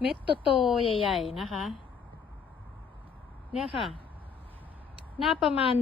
เม็ดโตๆใหญ่ ๆ นะคะ เนี่ยค่ะ หน้าประมาณ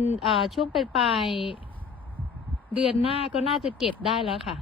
าช่วงปลายเดือนหน้าก็น่าจะเก็บได้แล้วค่ะ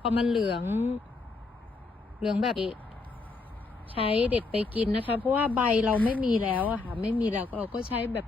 พอมันเหลือง เหลืองแบบใช้เด็ดไปกินนะคะ เพราะว่าใบเราไม่มีแล้วอะค่ะ ไม่มีแล้วเราก็ใช้แบบ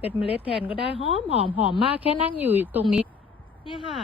เป็นเมล็ดแทนก็ได้หอมหอมหอมมากแค่นั่งอยู่ตรงนี้ เนี่ยค่ะ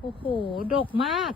โอ้โห ดกมาก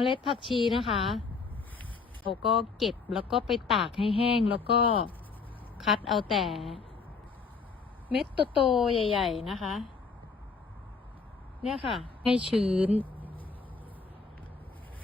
มล็ดผักชีนะคะเราก็เก็บแล้วก็ไปตากให้แห้งแล้วก็คัดเอาแต่ เม็ดโตๆใหญ่ ๆนะคะ เนี่ยค่ะ ให้ชื้น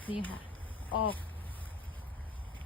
นี่ค่ะ ออก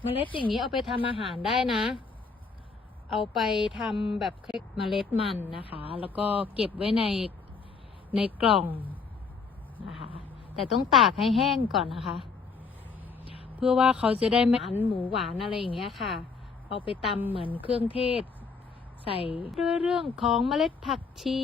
เมล็ดอย่างนี้เอาไปทำอาหารได้นะ เอาไปทำแบบเคล็ดเมล็ดมันนะคะ แล้วก็เก็บไว้ในในกล่อง แต่ต้องตากให้แห้งก่อนนะคะ เพื่อว่าเขาจะได้ไม่หวานหมูหวานอะไรอย่างเงี้ยค่ะ เอาไปตำเหมือนเครื่องเทศ ใส่ด้วยเรื่องของเมล็ดผักชี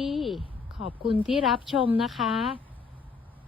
ขอบคุณที่รับชมนะคะ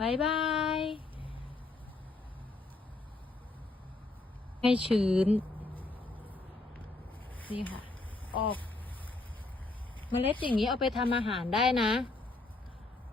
บ๊ายบายให้ชื้น นี่ค่ะ ออกเมล็ดอย่างนี้เอาไปทำอาหารได้นะ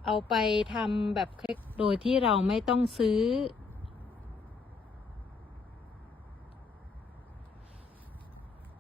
เอาไปทำแบบเคล็ดโดยที่เราไม่ต้องซื้อ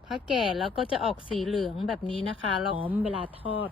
ถ้าแก่แล้วก็จะออกสีเหลืองแบบนี้นะคะ เราหอมเวลาทอด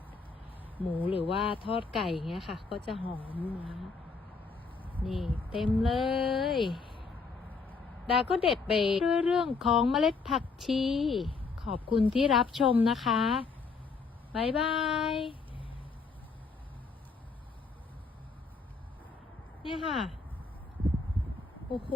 หมูหรือว่าทอดไก่อย่างเงี้ยค่ะ ก็จะหอมนะนี่เต็มเลย ดาก็เด็ดไปด้วยเรื่องของเมล็ดผักชี ขอบคุณที่รับชมนะคะ บ๊ายบาย เนี่ยค่ะ โอ้โห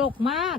ดกมาก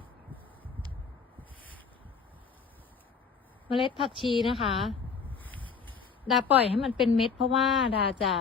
เมล็ดผักชีนะคะ ดาปล่อยให้มันเป็นเม็ดเพราะว่าดาจะ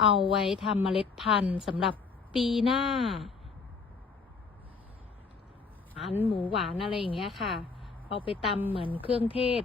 เอาไว้ทำเมล็ดพันธุ์สำหรับปีหน้าหวานหมูหวานอะไรอย่างเงี้ยค่ะ เอาไปตำเหมือนเครื่องเทศ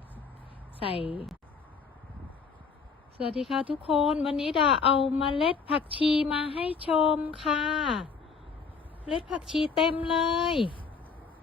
ใส่ สวัสดีค่ะทุกคนวันนี้ดาเอามาเมล็ดผักชีมาให้ชมค่ะเมล็ดผักชีเต็มเลย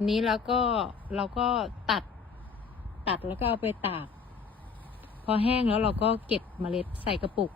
นนี้แล้วก็เราก็ตัด ตัดแล้วก็เอาไปตาก พอแห้งแล้วเราก็เก็บเมล็ดใส่กระปุก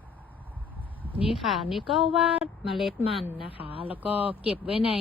นี่ค่ะนี่ก็วาดเมล็ดมันนะคะ แล้วก็เก็บไว้ใน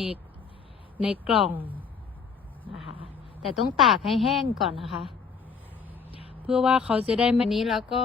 ในกล่องนะคะแต่ต้องตากให้แห้งก่อนนะคะ เพื่อว่าเขาจะได้แบบนี้แล้วก็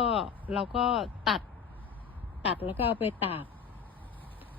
เราก็ตัดตัดแล้วก็เอาไปตาก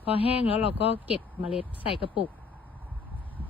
พอแห้งแล้วเราก็เก็บเมล็ดใส่กระปุก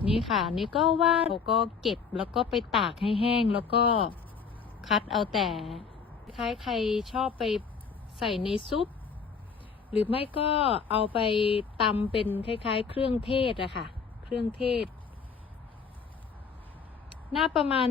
นี่ค่ะนี่ก็ว่าเราก็เก็บแล้วก็ไปตากให้แห้งแล้วก็คัดเอาแต่คล้ายใครชอบไปใส่ในซุป หรือไม่ก็เอาไปตำเป็นคล้าย ๆ เครื่องเทศอะค่ะ เครื่องเทศ หน้าประมาณ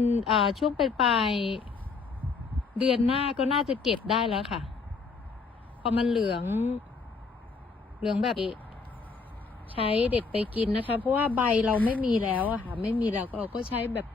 ช่วงปลายๆ เดือนหน้าก็น่าจะเก็บได้แล้วค่ะ พอมันเหลือง เหลืองแบบใช้เด็ดไปกินนะคะ เพราะว่าใบเราไม่มีแล้วอะค่ะ ไม่มีแล้วเราก็ใช้แบบ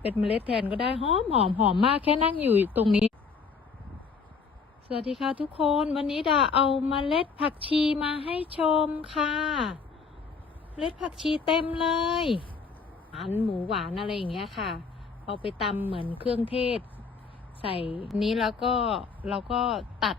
เป็นเมล็ดแทนก็ได้หอมหอมหอมมากแค่นั่งอยู่ตรงนี้ สวัสดีค่ะทุกคน วันนี้ดาเอามาเมล็ดผักชีมาให้ชมค่ะเมล็ดผักชีเต็มเลยหวานหมูหวานอะไรอย่างเงี้ยค่ะ เอาไปตำเหมือนเครื่องเทศ ใส่นี้แล้วก็เราก็ตัด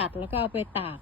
ตัดแล้วก็เอาไปตาก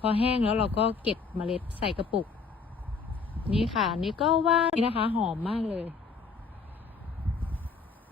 พอแห้งแล้วเราก็เก็บเมล็ดใส่กระปุก นี่ค่ะ นี่ก็ว่านี่นะคะ หอมมากเลย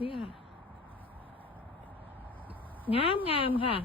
นี่ค่ะงามงามค่ะ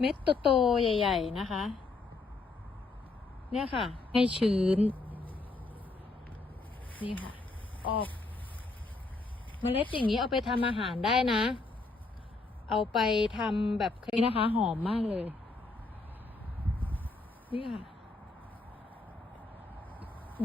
เม็ดโตๆใหญ่ ๆ นะคะ เนี่ยค่ะ ให้ชื้น นี่ค่ะ ออก เมล็ดอย่างนี้เอาไปทำอาหารได้นะ เอาไปทำแบบเคยนะคะ หอมมากเลย นี่ค่ะ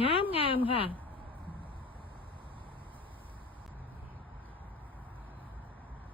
งามงามค่ะ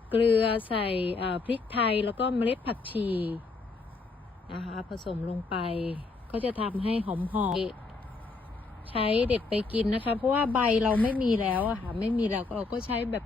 เกลือใส่พริกไทยแล้วก็เมล็ดผักชีนะคะผสมลงไป ก็จะทำให้หอมหอม ใช้เด็ดไปกินนะคะ เพราะว่าใบเราไม่มีแล้วอะค่ะ ไม่มีแล้วเราก็ใช้แบบ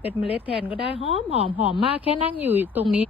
เป็นเมล็ดแทนก็ได้หอมหอมหอมมากแค่นั่งอยู่ตรงนี้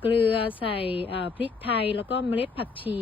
เกลือใส่พริกไทยแล้วก็เมล็ดผักชี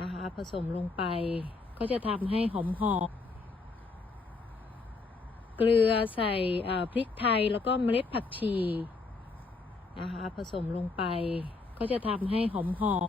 นะคะผสมลงไป ก็จะทำให้หอมหอมเกลือใส่พริกไทยแล้วก็เมล็ดผักชีนะคะผสมลงไป ก็จะทำให้หอมหอม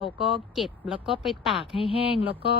เราก็เก็บแล้วก็ไปตากให้แห้งแล้วก็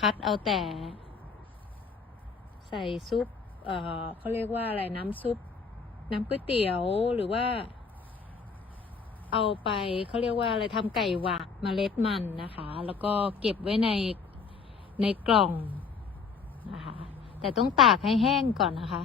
คัดเอาแต่ ใส่ซุป เอ่อเขาเรียกว่าอะไรน้ำซุป น้ำก๋วยเตี๋ยวหรือว่า เอาไปเขาเรียกว่าอะไรทำไก่หวานเมล็ดมันนะคะ แล้วก็เก็บไว้ในในกล่องนะคะแต่ต้องตากให้แห้งก่อนนะคะ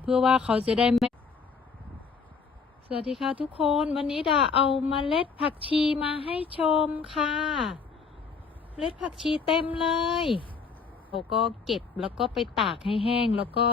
เพื่อว่าเขาจะได้ไม่ สวัสดีค่ะทุกคนวันนี้ดาเอามาเล็ดผักชีมาให้ชมค่ะเมล็ดผักชีเต็มเลยเราก็เก็บแล้วก็ไปตากให้แห้งแล้วก็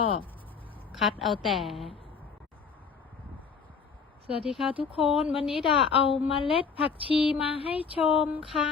คัดเอาแต่ สวัสดีค่ะทุกคนวันนี้ดาเอามาเล็ดผักชีมาให้ชมค่ะ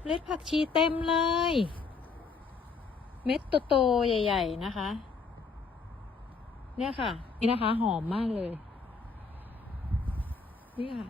เมล็ดผักชีเต็มเลย เม็ดโตๆใหญ่ ๆ นะคะ เนี่ยค่ะ นี่นะคะหอมมากเลย นี่ค่ะ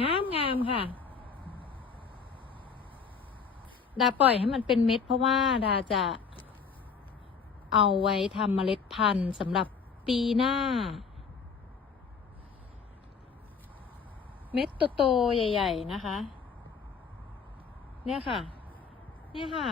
งามงามค่ะ ดาปล่อยให้มันเป็นเม็ดเพราะว่าดาจะเอาไว้ทำเมล็ดพันธุ์สำหรับปีหน้า เม็ดโตๆใหญ่ ๆ นะคะ เนี่ยค่ะ เนี่ยค่ะ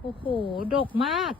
โอ้โห ดกมาก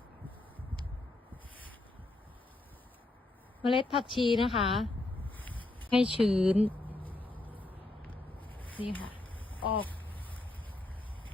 มล็ดผักชีนะคะ ให้ชื้น นี่ค่ะ ออก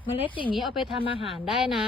เมล็ดอย่างนี้เอาไปทำอาหารได้นะ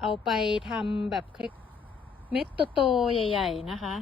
เอาไปทำแบบเม็ดโตๆใหญ่ ๆ นะคะ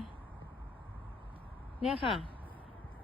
เนี่ยค่ะ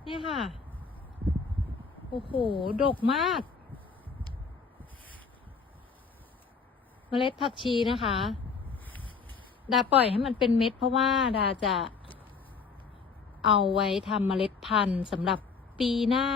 เนี่ยค่ะ โอ้โห ดกมาก เมล็ดผักชีนะคะ ดาปล่อยให้มันเป็นเม็ดเพราะว่าดาจะ เอาไว้ทำเมล็ดพันธุ์สำหรับปีหน้า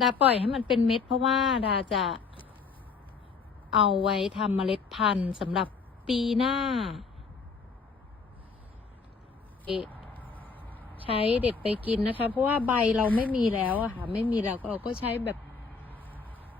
ดาปล่อยให้มันเป็นเม็ดเพราะว่าดาจะเอาไว้ทำเมล็ดพันธุ์สำหรับปีหน้า ใช้เด็ดไปกินนะคะ เพราะว่าใบเราไม่มีแล้วอะค่ะ ไม่มีแล้วเราก็ใช้แบบ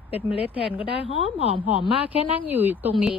เป็นเมล็ดแทนก็ได้หอมหอมหอมมากแค่นั่งอยู่ตรงนี้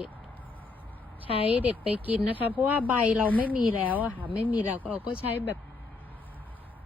ใช้เด็ดไปกินนะคะ เพราะว่าใบเราไม่มีแล้วอะค่ะ ไม่มีแล้วเราก็ใช้แบบ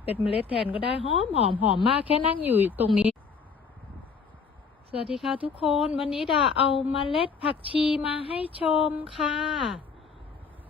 เป็นเมล็ดแทนก็ได้หอมหอมหอมมากแค่นั่งอยู่ตรงนี้ สวัสดีค่ะทุกคนวันนี้ดาเอาเมล็ดผักชีมาให้ชมค่ะ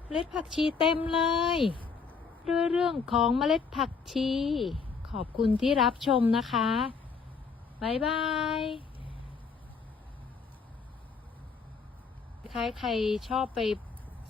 เมล็ดผักชีเต็มเลย ด้วยเรื่องของเมล็ดผักชี ขอบคุณที่รับชมนะคะบายบาย ใครใครชอบไป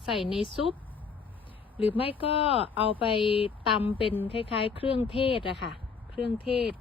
ใส่ในซุป หรือไม่ก็เอาไปตำเป็นคล้าย ๆ เครื่องเทศอะค่ะ เครื่องเทศ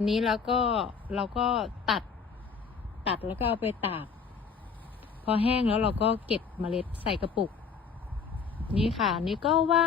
นนี้แล้วก็เราก็ตัดตัดแล้วก็เอาไปตาก พอแห้งแล้วเราก็เก็บเมล็ดใส่กระปุก นี่ค่ะ นี่ก็ว่า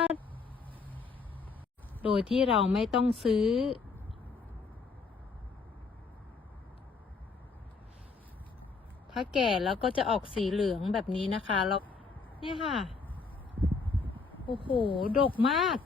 โดยที่เราไม่ต้องซื้อ ถ้าแก่แล้วก็จะออกสีเหลืองแบบนี้นะคะแล้วเนี่ยค่ะ โอ้โห ดกมาก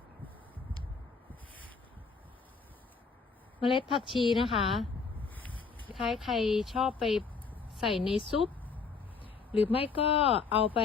เมล็ดผักชีนะคะใครใครชอบไปใส่ในซุป หรือไม่ก็เอาไป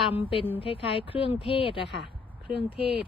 ตำเป็นคล้าย ๆ เครื่องเทศอะค่ะ เครื่องเทศ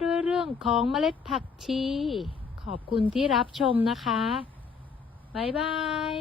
ด้วยเรื่องของเมล็ดผักชี อบคุณที่รับชมนะคะบายบาย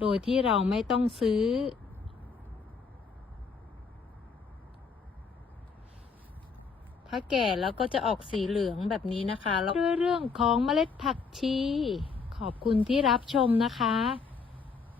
โดยที่เราไม่ต้องซื้อ ถ้าแก่แล้วก็จะออกสีเหลืองแบบนี้นะคะแล้วด้วยเรื่องของเมล็ดผักชี ขอบคุณที่รับชมนะคะ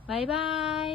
บายบาย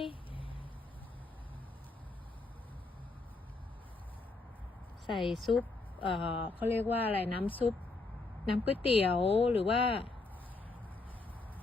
ใส่ซุป เออเขาเรียกว่าอะไรน้ำซุป น้ำก๋วยเตี๋ยวหรือว่า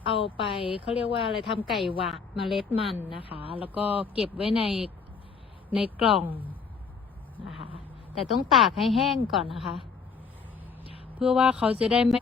เอาไปเขาเรียกว่าอะไรทำไก่หวานเมล็ดมันนะคะ แล้วก็เก็บไว้ในในกล่องนะคะแต่ต้องตากให้แห้งก่อนนะคะ เพื่อว่าเขาจะได้ไม่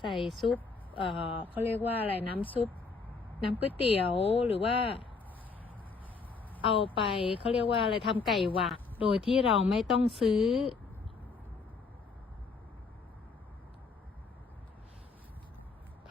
ใส่ซุปเออเขาเรียกว่าอะไรน้ำซุป น้ำก๋วยเตี๋ยวหรือว่าเอาไปเขาเรียกว่าอะไรทำไก่หวานโดยที่เราไม่ต้องซื้อ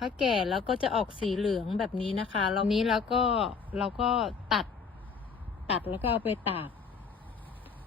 ถ้าแก่แล้วก็จะออกสีเหลืองแบบนี้นะคะเรานี้แล้วก็เราก็ตัด ตัดแล้วก็เอาไปตาก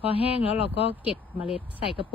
พอแห้งแล้วเราก็เก็บเมล็ดใส่กระปุก